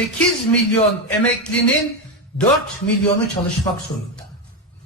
8 milyon emeklinin 4 milyonu çalışmak zorunda.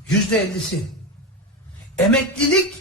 Yüzde ellisi. Emeklilik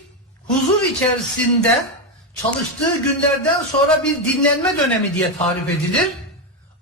huzur içerisinde çalıştığı günlerden sonra bir dinlenme dönemi diye tarif edilir.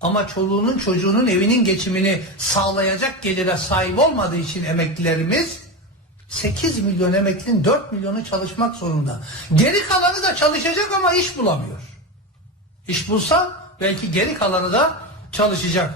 Ama çoluğunun çocuğunun evinin geçimini sağlayacak gelire sahip olmadığı için emeklilerimiz 8 milyon emeklinin 4 milyonu çalışmak zorunda. Geri kalanı da çalışacak ama iş bulamıyor. İş bulsa belki geri kalanı da çalışacak.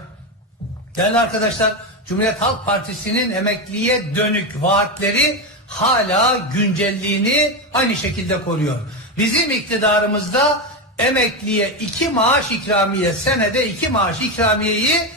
Değerli arkadaşlar, Cumhuriyet Halk Partisi'nin emekliye dönük vaatleri hala güncelliğini aynı şekilde koruyor. Bizim iktidarımızda emekliye iki maaş ikramiye, senede iki maaş ikramiyeyi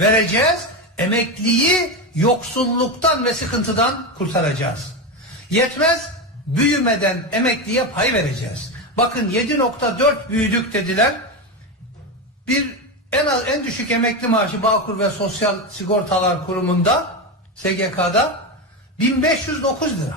vereceğiz. Emekliyi yoksulluktan ve sıkıntıdan kurtaracağız. Yetmez, büyümeden emekliye pay vereceğiz. Bakın 7.4 büyüdük dediler bir en az en düşük emekli maaşı Bağkur ve Sosyal Sigortalar Kurumu'nda SGK'da 1509 lira.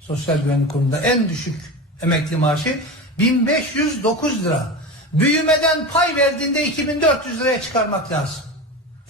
Sosyal Güvenlik Kurumu'nda en düşük emekli maaşı 1509 lira. Büyümeden pay verdiğinde 2400 liraya çıkarmak lazım.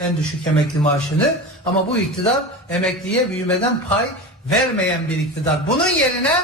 En düşük emekli maaşını ama bu iktidar emekliye büyümeden pay vermeyen bir iktidar. Bunun yerine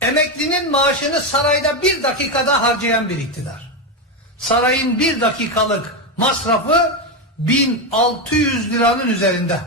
emeklinin maaşını sarayda bir dakikada harcayan bir iktidar. Sarayın bir dakikalık masrafı 1600 liranın üzerinde.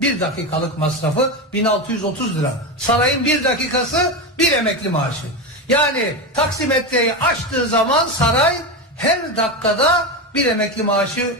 Bir dakikalık masrafı 1630 lira. Sarayın bir dakikası bir emekli maaşı. Yani taksimetreyi açtığı zaman saray her dakikada bir emekli maaşı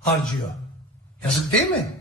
harcıyor. Yazık değil mi?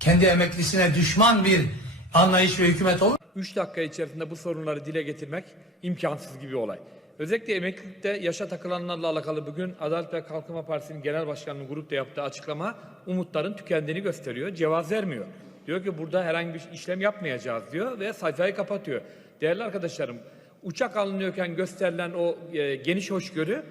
Kendi emeklisine düşman bir anlayış ve hükümet olur. 3 dakika içerisinde bu sorunları dile getirmek imkansız gibi olay. Özellikle emeklilikte yaşa takılanlarla alakalı bugün Adalet ve Kalkınma Partisi'nin genel başkanının grupta yaptığı açıklama umutların tükendiğini gösteriyor. Cevaz vermiyor. Diyor ki burada herhangi bir işlem yapmayacağız diyor ve sayfayı kapatıyor. Değerli arkadaşlarım uçak alınıyorken gösterilen o e, geniş hoşgörü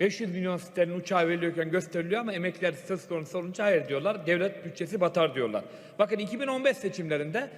500 milyon sterlin uçağa veriliyorken gösteriliyor ama emekliler söz konusu olunca hayır diyorlar. Devlet bütçesi batar diyorlar. Bakın 2015 seçimlerinde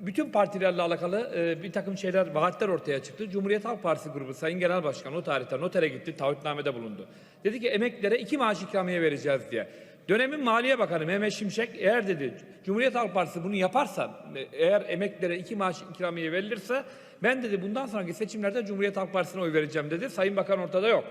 bütün partilerle alakalı e, bir takım şeyler, vaatler ortaya çıktı. Cumhuriyet Halk Partisi grubu Sayın Genel Başkan o tarihte notere gitti, taahhütnamede bulundu. Dedi ki emeklilere iki maaş ikramiye vereceğiz diye. Dönemin Maliye Bakanı Mehmet Şimşek eğer dedi Cumhuriyet Halk Partisi bunu yaparsa e, eğer emeklilere iki maaş ikramiye verilirse ben dedi bundan sonraki seçimlerde Cumhuriyet Halk Partisi'ne oy vereceğim dedi. Sayın Bakan ortada yok.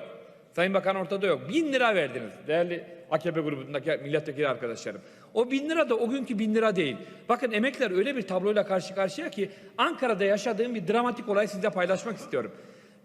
Sayın Bakan ortada yok. Bin lira verdiniz değerli AKP grubundaki milletvekili arkadaşlarım. O bin lira da o günkü bin lira değil. Bakın emekler öyle bir tabloyla karşı karşıya ki Ankara'da yaşadığım bir dramatik olay size paylaşmak istiyorum.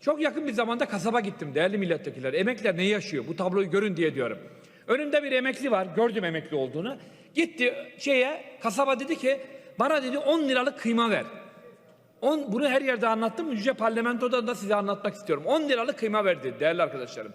Çok yakın bir zamanda kasaba gittim değerli milletvekiller. Emekler ne yaşıyor bu tabloyu görün diye diyorum. Önümde bir emekli var gördüm emekli olduğunu. Gitti şeye kasaba dedi ki bana dedi 10 liralık kıyma ver. On, bunu her yerde anlattım. Yüce Parlamento'da da size anlatmak istiyorum. 10 liralık kıyma verdi değerli arkadaşlarım.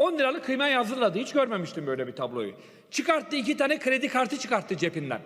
10 liralık kıymayı hazırladı. Hiç görmemiştim böyle bir tabloyu. Çıkarttı iki tane kredi kartı çıkarttı cebinden.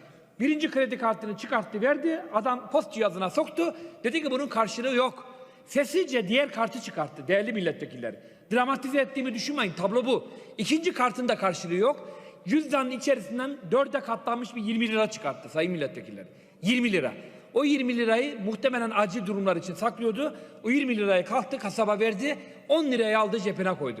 Birinci kredi kartını çıkarttı verdi. Adam post cihazına soktu. Dedi ki bunun karşılığı yok. Sessizce diğer kartı çıkarttı değerli milletvekilleri. Dramatize ettiğimi düşünmeyin tablo bu. İkinci kartın da karşılığı yok. Cüzdanın içerisinden dörde katlanmış bir 20 lira çıkarttı sayın milletvekilleri. 20 lira. O 20 lirayı muhtemelen acil durumlar için saklıyordu. O 20 lirayı kalktı kasaba verdi. 10 lirayı aldı cebine koydu.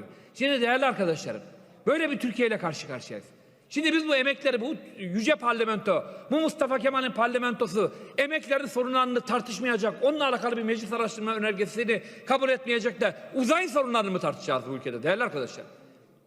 Şimdi değerli arkadaşlarım böyle bir Türkiye ile karşı karşıyayız. Şimdi biz bu emekleri, bu yüce parlamento, bu Mustafa Kemal'in parlamentosu emeklerin sorunlarını tartışmayacak, onunla alakalı bir meclis araştırma önergesini kabul etmeyecek de uzay sorunlarını mı tartışacağız bu ülkede değerli arkadaşlar?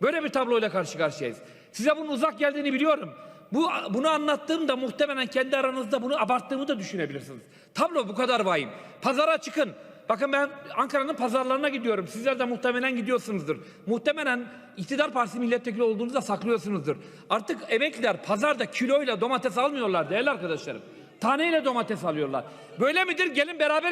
Böyle bir tabloyla karşı karşıyayız. Size bunun uzak geldiğini biliyorum. Bu bunu anlattığımda muhtemelen kendi aranızda bunu abarttığımı da düşünebilirsiniz. Tablo bu kadar vahim. Pazara çıkın. Bakın ben Ankara'nın pazarlarına gidiyorum. Sizler de muhtemelen gidiyorsunuzdur. Muhtemelen iktidar partisi milletvekili olduğunuzda saklıyorsunuzdur. Artık emekliler pazarda kiloyla domates almıyorlar değerli arkadaşlarım. Taneyle domates alıyorlar. Böyle midir? Gelin beraber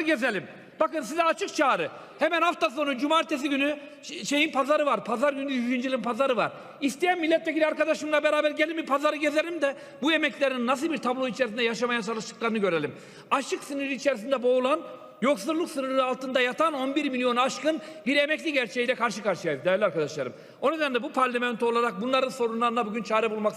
gezelim. Bakın size açık çağrı. Hemen hafta sonu cumartesi günü şeyin pazarı var. Pazar günü 100. yılın pazarı var. İsteyen milletvekili arkadaşımla beraber gelin bir pazarı gezelim de bu emeklerin nasıl bir tablo içerisinde yaşamaya çalıştıklarını görelim. Açlık sınırı içerisinde boğulan Yoksulluk sınırı altında yatan 11 milyon aşkın bir emekli gerçeğiyle karşı karşıyayız değerli arkadaşlarım. O nedenle bu parlamento olarak bunların sorunlarına bugün çare bulmak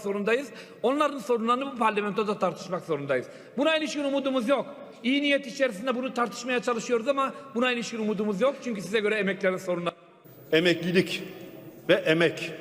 zorundayız. Onların sorunlarını bu parlamentoda tartışmak zorundayız. Buna ilişkin umudumuz yok. İyi niyet içerisinde bunu tartışmaya çalışıyoruz ama buna ilişkin umudumuz yok. Çünkü size göre emeklerin sorunları emeklilik ve emek.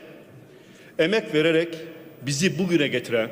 emek vererek bizi bugüne getiren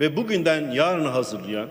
ve bugünden yarına hazırlayan,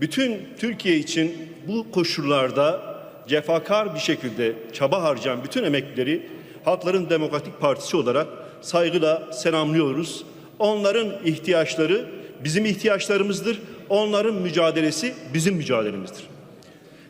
bütün Türkiye için bu koşullarda cefakar bir şekilde çaba harcayan bütün emeklileri Halkların Demokratik Partisi olarak saygıyla selamlıyoruz. Onların ihtiyaçları bizim ihtiyaçlarımızdır. Onların mücadelesi bizim mücadelemizdir.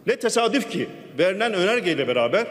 Ne tesadüf ki verilen önergeyle beraber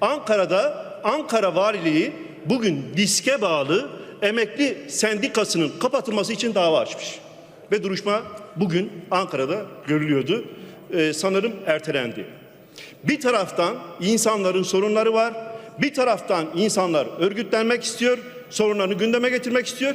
Ankara'da Ankara Valiliği bugün diske bağlı emekli sendikasının kapatılması için dava açmış. Ve duruşma bugün Ankara'da görülüyordu. Ee, sanırım ertelendi. Bir taraftan insanların sorunları var. Bir taraftan insanlar örgütlenmek istiyor, sorunlarını gündeme getirmek istiyor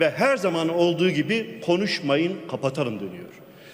ve her zaman olduğu gibi konuşmayın, kapatalım deniyor.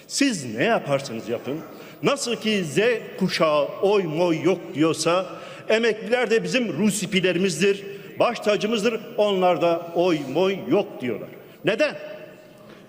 Siz ne yaparsanız yapın, nasıl ki Z kuşağı oy moy yok diyorsa, emekliler de bizim rusipilerimizdir, baş tacımızdır, onlar da oy moy yok diyorlar. Neden?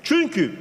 Çünkü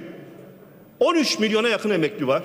13 milyona yakın emekli var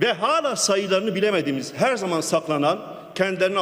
ve hala sayılarını bilemediğimiz, her zaman saklanan, kendilerine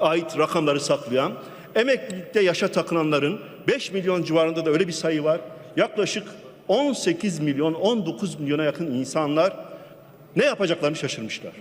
ait rakamları saklayan, emeklilikte yaşa takılanların 5 milyon civarında da öyle bir sayı var. Yaklaşık 18 milyon, 19 milyona yakın insanlar ne yapacaklarını şaşırmışlar.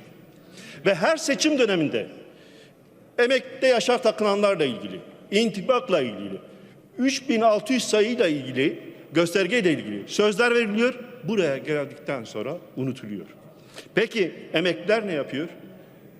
Ve her seçim döneminde emeklilikte yaşa takılanlarla ilgili, intibakla ilgili, 3600 sayıyla ilgili, göstergeyle ilgili sözler veriliyor. Buraya geldikten sonra unutuluyor. Peki emekliler ne yapıyor?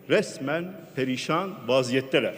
Resmen perişan vaziyetteler.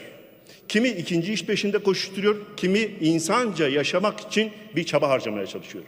Kimi ikinci iş peşinde koşturuyor, kimi insanca yaşamak için bir çaba harcamaya çalışıyor.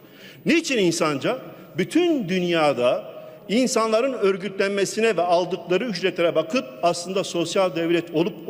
Niçin insanca? Bütün dünyada insanların örgütlenmesine ve aldıkları ücretlere bakıp aslında sosyal devlet olup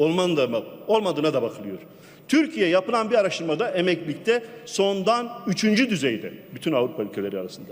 olmadığına da bakılıyor. Türkiye yapılan bir araştırmada emeklilikte sondan üçüncü düzeyde bütün Avrupa ülkeleri arasında.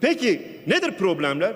Peki nedir problemler?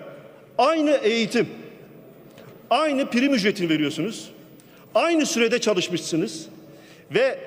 Aynı eğitim, aynı prim ücretini veriyorsunuz, aynı sürede çalışmışsınız ve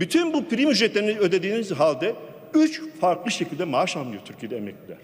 bütün bu prim ücretlerini ödediğiniz halde üç farklı şekilde maaş almıyor Türkiye'de emekliler.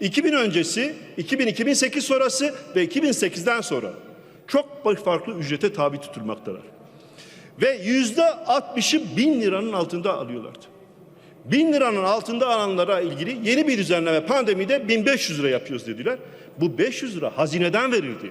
2000 öncesi, 2000, 2008 sonrası ve 2008'den sonra çok farklı ücrete tabi tutulmaktalar. Ve yüzde 60'ı bin liranın altında alıyorlardı. Bin liranın altında alanlara ilgili yeni bir düzenleme pandemide 1500 lira yapıyoruz dediler. Bu 500 lira hazineden verildi.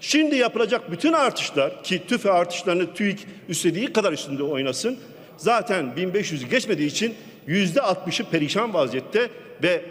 Şimdi yapılacak bütün artışlar ki tüfe artışlarını TÜİK üstlediği kadar üstünde oynasın. Zaten 1500'ü geçmediği için yüzde 60'ı perişan vaziyette ve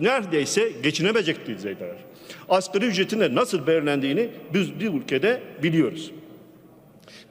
neredeyse geçinemeyecek düzeydeler. Asgari ücretin de nasıl belirlendiğini biz bir ülkede biliyoruz.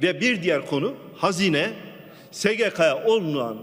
Ve bir diğer konu hazine SGK'ya olunan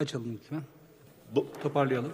Açalım lütfen. bu, Toparlayalım.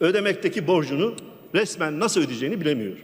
ödemekteki borcunu resmen nasıl ödeyeceğini bilemiyor.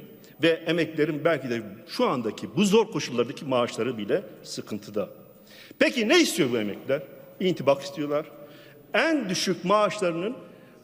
Ve emeklerin belki de şu andaki bu zor koşullardaki maaşları bile sıkıntıda. Peki ne istiyor bu emekliler? İntibak istiyorlar. En düşük maaşlarının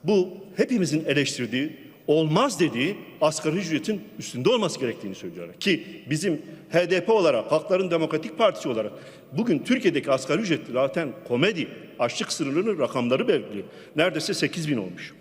bu hepimizin eleştirdiği, olmaz dediği asgari ücretin üstünde olması gerektiğini söylüyorlar. Ki bizim HDP olarak, Halkların Demokratik Partisi olarak bugün Türkiye'deki asgari ücret zaten komedi, açlık sınırının rakamları belli. Neredeyse 8 bin olmuş.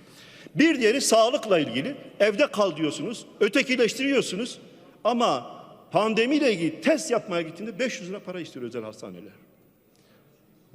Bir diğeri sağlıkla ilgili. Evde kal diyorsunuz, ötekileştiriyorsunuz. Ama pandemiyle ilgili test yapmaya gittiğinde 500 lira para istiyor özel hastaneler.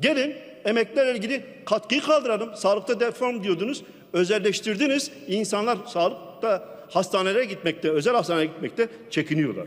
Gelin emeklilerle ilgili katkıyı kaldıralım. Sağlıkta deform diyordunuz. Özelleştirdiniz. İnsanlar sağlıkta hastanelere gitmekte, özel hastanelere gitmekte çekiniyorlar.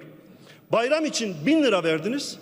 Bayram için bin lira verdiniz.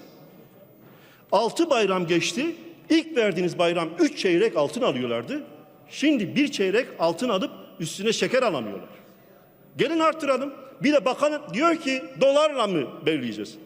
Altı bayram geçti. İlk verdiğiniz bayram üç çeyrek altın alıyorlardı. Şimdi bir çeyrek altın alıp üstüne şeker alamıyorlar. Gelin arttıralım. Bir de bakan diyor ki dolarla mı belirleyeceğiz?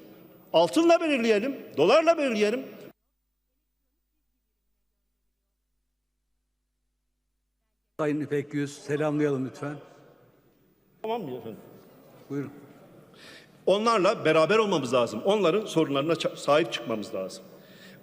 Altınla belirleyelim, dolarla belirleyelim. Sayın İpek Yüz selamlayalım lütfen. Tamam mı efendim? Buyurun. Onlarla beraber olmamız lazım. Onların sorunlarına sahip çıkmamız lazım.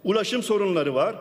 Ulaşım sorunları var.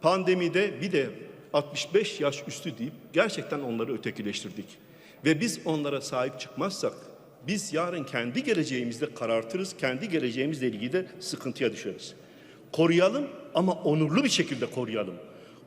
Pandemide bir de 65 yaş üstü deyip gerçekten onları ötekileştirdik. Ve biz onlara sahip çıkmazsak biz yarın kendi geleceğimizde karartırız. Kendi geleceğimizle ilgili de sıkıntıya düşeriz. Koruyalım ama onurlu bir şekilde koruyalım.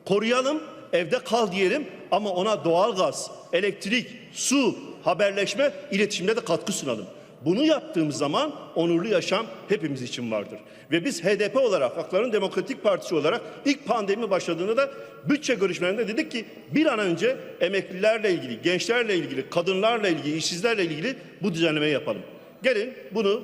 Koruyalım, evde kal diyelim ama ona doğalgaz, elektrik, su, haberleşme, iletişimde de katkı sunalım. Bunu yaptığımız zaman onurlu yaşam hepimiz için vardır. Ve biz HDP olarak, Hakların Demokratik Partisi olarak ilk pandemi başladığında da bütçe görüşmelerinde dedik ki bir an önce emeklilerle ilgili, gençlerle ilgili, kadınlarla ilgili, işsizlerle ilgili bu düzenlemeyi yapalım. Gelin bunu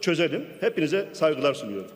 çözelim. Hepinize saygılar sunuyorum.